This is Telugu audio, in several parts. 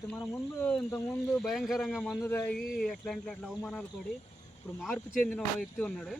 అయితే మన ముందు ఇంతకుముందు భయంకరంగా మందు తాగి ఎట్లాంటి అట్లా అవమానాలు పడి ఇప్పుడు మార్పు చెందిన వ్యక్తి ఉన్నాడు.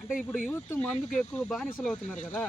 అంటే ఇప్పుడు యూత్ మందుకు ఎక్కువ బానిసలు అవుతున్నారు కదా.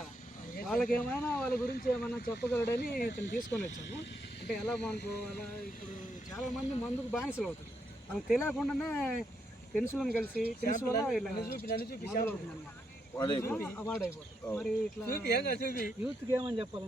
వాళ్ళకి ఏమైనా వాళ్ళ గురించి ఏమైనా చెప్పగలడని ఇతను తీసుకొని వచ్చాము. అంటే ఎలా మానుకోవాలా ఇప్పుడు చాలా మంది మందుకు బానిసలు అవుతారు. వాళ్ళకి తెలియకుండానే పెన్సిల్ని కలిసి పెన్సిల్ మరి ఇట్లా యూత్కి ఏమని చెప్పాలి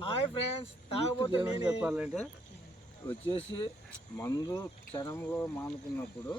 చెప్పాలంటే? వచ్చేసి మందు క్షణంలో మానుకున్నప్పుడు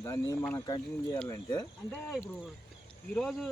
దాన్ని మనం కంటిన్యూ చేయాలంటే అంటే ఇప్పుడు ఈరోజు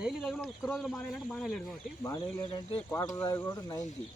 డైలీ తగిన ఒక్క రోజులో మానేయాలంటే మానేయలేడు కాబట్టి. మానేయలేదంటే క్వార్టర్ దాగి కూడా నైంటీ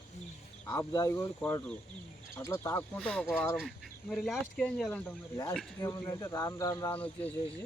హాఫ్ దాగి కూడా క్వార్టర్ అట్లా తాక్కుంటే ఒక వారం. మరి లాస్ట్కి ఏం చేయాలంటావు మరి? లాస్ట్కి ఏముందంటే రాను రాను రాను వచ్చేసేసి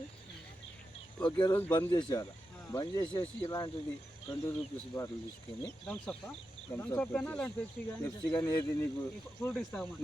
ఒకే రోజు బంద్ చేసేయాలి. బంద్ చేసేసి ఇలాంటిది ట్వంటీ రూపీస్ బాటిల్ తీసుకొని థమ్స్ అప్ పెప్సీ కానీ ఏది నీకు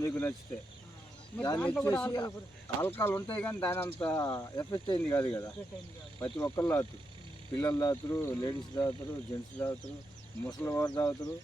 నీకు నచ్చితే. దాన్ని వచ్చేసి ఆల్కహాల్ ఉంటాయి కానీ దాని అంత ఎఫెక్ట్ అయింది కాదు కదా. ప్రతి ఒక్కరు తాగుతారు. పిల్లలు తాగుతారు లేడీస్ తాగుతారు జెంట్స్ తాగుతారు ముసలి వారు తాగుతారు.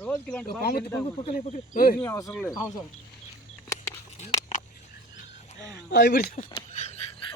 రోజుకి అవసరం లేదు. అవసరం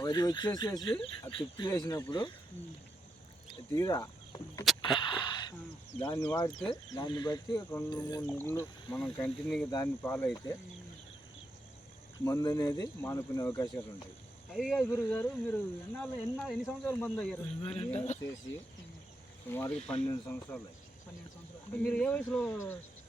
అది వచ్చేసేసి ఆ తిప్పి వేసినప్పుడు. తీరా. దాన్ని వాడితే దాన్ని బట్టి రెండు మూడు నెలలు మనం కంటిన్యూగా దాన్ని ఫాలో అయితే మందు అనేది మానుకునే అవకాశాలు ఉంటాయి. అది కాదు గురువు గారు మీరు ఎన్నాళ్ళు ఎన్న ఎన్ని సంవత్సరాలు మందు అయ్యారు నేను వచ్చేసి సుమారుగా పన్నెండు సంవత్సరాలు అయ్యాయి. పన్నెండు సంవత్సరాలు. అంటే మీరు ఏ వయసులో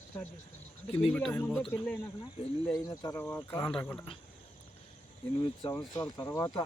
స్టార్ట్ చేశారు? పెళ్ళి అయిన తర్వాత ఎనిమిది సంవత్సరాల తర్వాత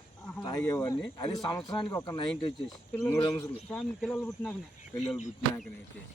తాగేవాడిని. అది సంవత్సరానికి ఒక నైన్టీ వచ్చేసి. మూడు అంశాలు పిల్లలు పుట్టినాకనే. పిల్లలు పుట్టినాకనే వచ్చేసి.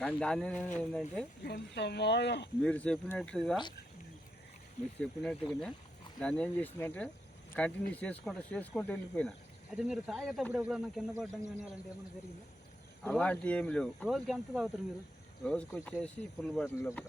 కానీ దాన్ని నేను ఏంటంటే మీరు చెప్పినట్లుగా మీరు చెప్పినట్టుగానే దాన్ని ఏం చేసిందంటే కంటిన్యూ చేసుకుంటూ చేసుకుంటూ వెళ్ళిపోయినా. అయితే మీరు తాగేటప్పుడు ఎప్పుడన్నా కింద పడడం కానీ అలాంటి ఏమైనా జరిగిందా? అలాంటివి ఏమి లేవు. రోజుకి ఎంత తాగుతారు మీరు? రోజుకి వచ్చేసి ఫుల్ బాటిల్ లోపల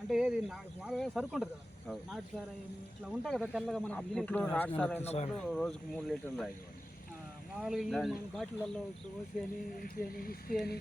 అంటే ఏది మామూలుగా సరుకు ఉంటుంది కదా. నాటు సారా ఇట్లా ఉంటాయి కదా తెల్లగా మన అప్పట్లో నాటుసారి అయినప్పుడు రోజుకు మూడు లీటర్లు తాగేవాడిని. మామూలుగా బాటిళ్ళల్లో ఓసి అని ఎంచి అని విస్కీ అని.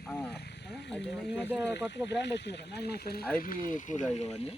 ఈ మధ్య కొత్తగా బ్రాండ్ వచ్చింది కదా మ్యాగ్నస్ అని. ఐపీ ఎక్కువ తాగేవాడిని.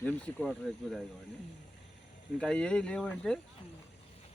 ఎంసీ క్వార్టర్ ఎక్కువ తాగేవాడిని. ఇంకా అవి లేవంటే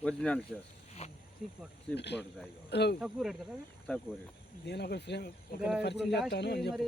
ఒరిజినల్ చేస్ ఉమ్, చీప్ తక్కువ రేట్ కదా? తక్కువ రేటు కి మరి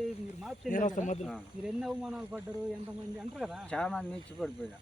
ఎన్ని అవమానాలు పడ్డారు ఎంతమంది అంటారు కదా? చాలా నీచి పడిపోయినా.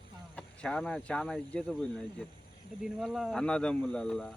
చాలా చాలా ఇజ్జత పోయినా ఇజ్జత. అంటే దీనివల్ల అన్నదమ్ములల్లా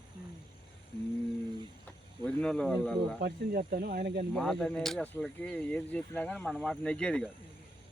వదినోళ్ళ వల్ల పరిచయం చేస్తాను ఆయన కానీ మాట అనేది అసలుకి ఏది చెప్పినా కానీ మన మాట నెగ్గేది కాదు.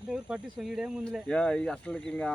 అంటే ఎవరు పట్టిస్తాం ఈడేముందిలే అసలుకి ఇంకా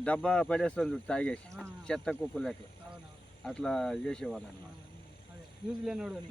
డబ్బా పడేస్తాం చూడు తాగేసి చెత్త కుక్క లెక్క. అవునవును. అట్లా చేసేవాళ్ళు అనమాట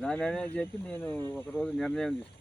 దాని అనేది చెప్పి నేను ఒకరోజు నిర్ణయం తీసుకున్నాను.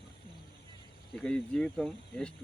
ఇక ఈ జీవితం వేస్ట్.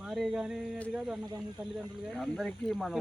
భార్య కానీ అది కాదు అన్నదమ్ములు తల్లిదండ్రులు అందరికీ మనం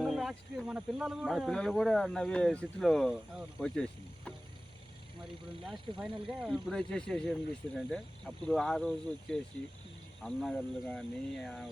మన పిల్లలు మన కూడా పిల్లలు కూడా నవ్వే స్థితిలో వచ్చేసింది. మరి ఇప్పుడు లాస్ట్ ఫైనల్గా ఇప్పుడు వచ్చేసి ఏం చేశారంటే అప్పుడు ఆ రోజు వచ్చేసి అన్నగారులు కానీ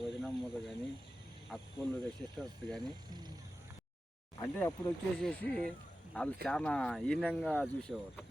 వదినమ్మలు కానీ అక్కలు సిస్టర్స్ కానీ అంటే అప్పుడు వచ్చేసేసి వాళ్ళు చాలా హీనంగా చూసేవారు.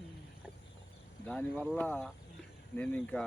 దానివల్ల నేను ఇంకా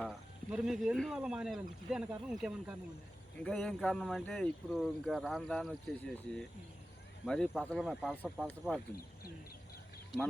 మరి మీకు ఎందువల్ల మానేయాలనిపించింది? దాని కారణం? ఇంకేమైనా కారణం ఉందా? ఇంకా ఏం కారణం అంటే ఇప్పుడు ఇంకా రాను రాను వచ్చేసేసి మరీ పతల పలస పలస పడుతుంది. మన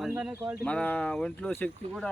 మన ఒంట్లో శక్తి కూడా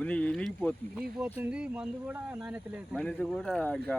ఉని ఇనిగిపోతుంది. విరిగిపోతుంది మందు కూడా నాణ్యత లేదు. మనది కూడా ఇంకా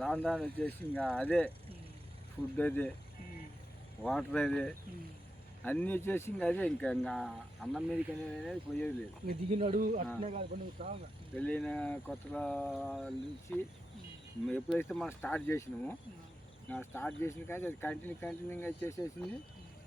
రాను రాను వచ్చేసి ఇంకా అదే ఫుడ్ అదే వాటర్ అదే అన్నీ వచ్చేసి ఇంకా అదే ఇంకా ఇంకా అన్నం మీదకి అనేది పోయేది లేదు. దిగినాడు అట్లే కాదు పండుగ తాగా పెళ్ళైన కొత్తలో నుంచి ఎప్పుడైతే మనం స్టార్ట్ చేసినామో నా స్టార్ట్ చేసిన కానీ అది కంటిన్యూ కంటిన్యూగా చేసేసింది.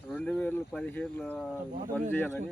రెండు వేల పదిహేడులో బంద్ చేయాలని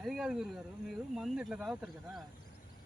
అది కాదు గురు గారు మీరు మందు ఇట్లా తాగుతారు కదా.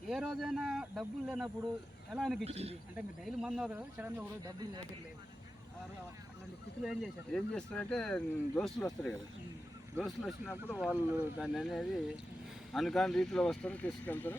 ఏ రోజైనా డబ్బులు లేనప్పుడు ఎలా అనిపించింది? అంటే మీరు డైలీ మందు అవుతారు సడన్గా కూడా డబ్బులు దగ్గర లేవు. ఏం చేస్తారంటే దోస్తులు వస్తారు కదా. దోస్తులు వచ్చినప్పుడు వాళ్ళు దాన్ని అనేది అనుకాని రీతిలో వస్తారు తీసుకెళ్తారు.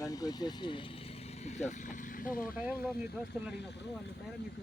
దానికి వచ్చేసి ఇచ్చేస్తారు. అంటే ఒక టైంలో మీ దోస్తులను అడిగినప్పుడు వాళ్ళు ఎప్పుడైనా మీకు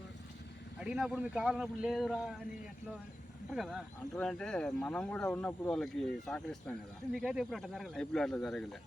అడిగినప్పుడు మీకు కావాలన్నప్పుడు లేదురా అని అట్లా అంటారు కదా. అంటారంటే మనం కూడా ఉన్నప్పుడు వాళ్ళకి సహకరిస్తాం కదా. అంటే మీకైతే ఎప్పుడు అట్లా జరగలేదు ఎప్పుడు అట్లా జరగలే.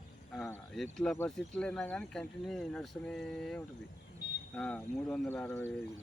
ఎట్లా పరిస్థితులు అయినా కానీ కంటిన్యూ నడుస్తూనే ఉంటుంది. మూడు వందల అరవై ఐదు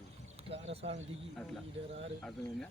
స్వామి దిగి అట్లా. అర్థమైందా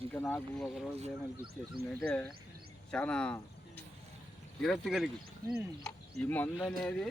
ఇంకా నాకు ఒక రోజు ఏమనిపించేసింది అంటే చాలా విరక్తి కలిగి. ఈ మందు అనేది.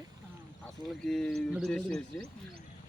అసలుకి వచ్చేసేసి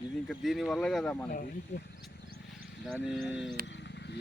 ఇది ఇంకా దీని వల్ల కదా మనకి దాని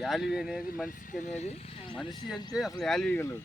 యాలివి అనేది మనిషికి అనేది మనిషి అంటే అసలు యాలివి కలదు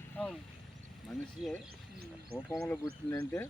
మనిషి. రూపంలో పుట్టిందంటే.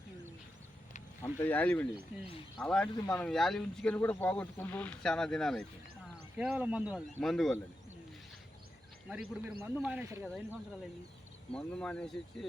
అంత యాలివి ఉండేది. అలాంటిది మనం యాలి ఉంచుకొని కూడా పోగొట్టుకుంటూ చాలా దినాలు అయిపోయింది ఆ, కేవలం మందు వల్ల మందు వల్ల ఉమ్. మరి ఇప్పుడు మీరు మందు మానేశారు కదా ఎన్ని సంవత్సరాలు అయింది? మందు మానేసి వచ్చి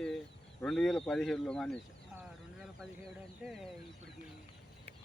రెండు వేల పదిహేడులో మానేసి ఆ, రెండు వేల పదిహేడు అంటే ఇప్పటికి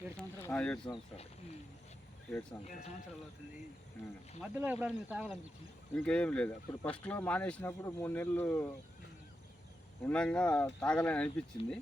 ఏడు సంవత్సరాలు. ఏడు సంవత్సరాలు. ఏడు సంవత్సరాలు. అవుతుంది. మధ్యలో ఎప్పుడైనా మీకు తాగాలనిపించింది? ఇంకేం లేదు. అప్పుడు ఫస్ట్లో మానేసినప్పుడు మూడు నెలలు ఉండంగా తాగాలని అనిపించింది.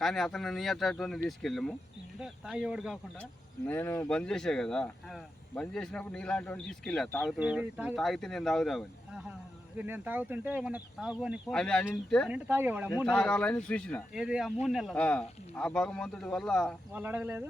కానీ అతను నీయటట్టుని తీసుకెళ్ళాము. అంటే తాగేవాడు కాకుండా? నేను బంద్ చేసే కదా. బంద్ చేసినప్పుడు నీలాంటి వాడిని తీసుకెళ్ళా. తాగుతూ తాగితే నేను తాగుదామని నేను తాగుతుంటే మన తాగు అని అని అంటే తాగేవాడు? తాగాలని చూసిన. ఏది? ఆ మూడు నెలలు? ఆ, భగవంతుడి వల్ల వాళ్ళు అడగలేదు?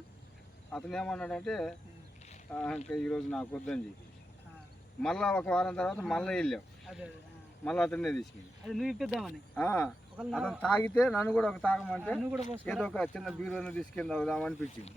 అతను ఏమన్నాడంటే "ఆ, ఇంకా ఈరోజు నాకు వద్దని చెప్పి మళ్ళా ఒక వారం తర్వాత మళ్ళీ వెళ్ళాం. మళ్ళీ అతన్నే తీసుకెళ్ళి. అది నువ్వు ఇప్పిద్దామని. అతను తాగితే నన్ను కూడా ఒక తాగమంటే ఏదో ఒక చిన్న బీరువాని తీసుకెళ్ళి తాగుదాం అనిపించింది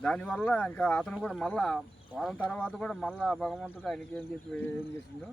దానివల్ల ఇంకా అతను కూడా మళ్ళా వారం తర్వాత కూడా మళ్ళా భగవంతుడు ఆయనకి ఏం చెప్పి ఏం చేసిందో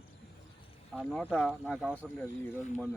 ఆ నోట నాకు అవసరం లేదు ఈరోజు మొన్న.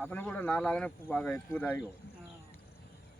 అతను కూడా నాలాగానే బాగా ఎక్కువ తాగి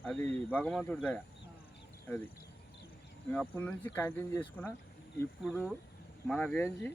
అది భగవంతుడి దయ. అది. అప్పటి నుంచి కంటిన్యూ చేసుకున్నా ఇప్పుడు మన రేంజ్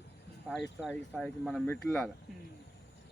స్థాయి స్థాయి స్థాయికి మన మెట్లులాగా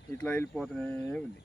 ఇట్లా వెళ్ళిపోతూనే ఉంది.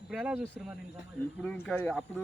ఇప్పుడు ఎలా చూస్తారు మరి ఇప్పుడు ఇంకా అప్పుడు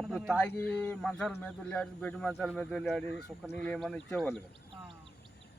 అప్పుడు తాగి మంచాల మీద వెళ్ళాడి బెడ్ మంచాల మీద వెళ్ళాడి సుక్క నీళ్ళు ఏమన్నా ఇచ్చేవాళ్ళు కదా.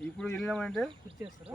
ఇప్పుడు వెళ్ళినామంటే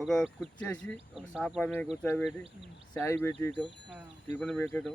ఒక కుర్చేసి ఒక సాపా మీద కూర్చోబెట్టి పెట్టడం ఆ, టిఫిన్ పెట్టడం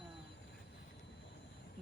ఆ.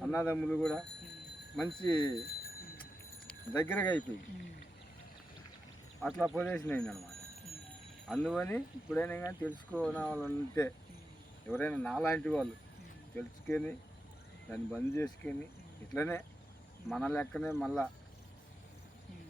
అన్నదమ్ములు కూడా మంచి దగ్గరగా అయిపోయింది. అట్లా పొజిషన్ అనమాట అందువని ఇప్పుడైనా కానీ తెలుసుకునే వాళ్ళు ఉంటే ఎవరైనా నాలాంటి వాళ్ళు తెలుసుకొని దాన్ని బంద్ చేసుకొని ఇట్లనే మన లెక్కనే మళ్ళా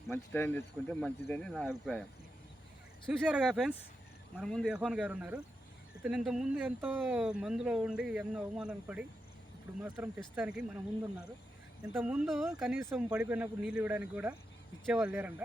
మంచి టైం తెచ్చుకుంటే మంచిదని నా అభిప్రాయం. చూశారుగా ఫ్రెండ్స్ మన ముందు యహోన్ గారు ఉన్నారు. ఇతను ఇంత ముందు ఎంతో మందులో ఉండి ఎన్నో అవమానాలు పడి ఇప్పుడు మాత్రం ప్రస్తుతానికి మన ముందు ఉన్నారు ఇంత ముందు కనీసం పడిపోయినప్పుడు నీళ్ళు ఇవ్వడానికి కూడా ఇచ్చేవాళ్ళు లేరంట.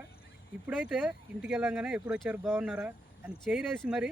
ఇప్పుడైతే ఇంటికి వెళ్ళంగానే ఎప్పుడు వచ్చారు బాగున్నారా అని చేరేసి మరి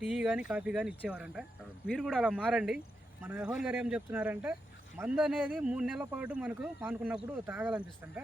టీ కానీ కాఫీ కానీ ఇచ్చేవారంట. మీరు కూడా అలా మారండి. మన యహోన్ గారు ఏం చెప్తున్నారంటే మందు అనేది మూడు నెలల పాటు మనకు మానుకున్నప్పుడు తాగాలనిపిస్తుంట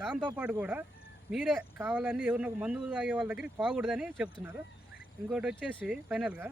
దాంతోపాటు కూడా మీరే కావాలని ఎవరినో ఒక మందు తాగే వాళ్ళ దగ్గరికి పోకూడదని చెప్తున్నారు. ఇంకోటి వచ్చేసి ఫైనల్గా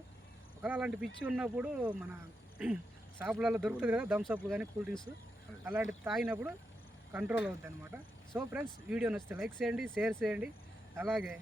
ఒకవేళ అలాంటి పిచ్చి ఉన్నప్పుడు మన షాపులలో దొరుకుతుంది కదా థమ్స్ అప్ కానీ కూల్ డ్రింక్స్ అలాంటి తాగినప్పుడు కంట్రోల్ అవుద్ది అనమాట సో ఫ్రెండ్స్ వీడియో నచ్చితే లైక్ చేయండి షేర్ చేయండి. అలాగే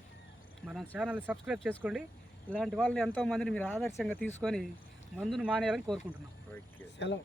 మన ఛానల్ని సబ్స్క్రైబ్ చేసుకోండి. ఇలాంటి వాళ్ళని ఎంతోమందిని మీరు ఆదర్శంగా తీసుకొని మందును మానేయాలని కోరుకుంటున్నాం. ఓకే. సెలవు.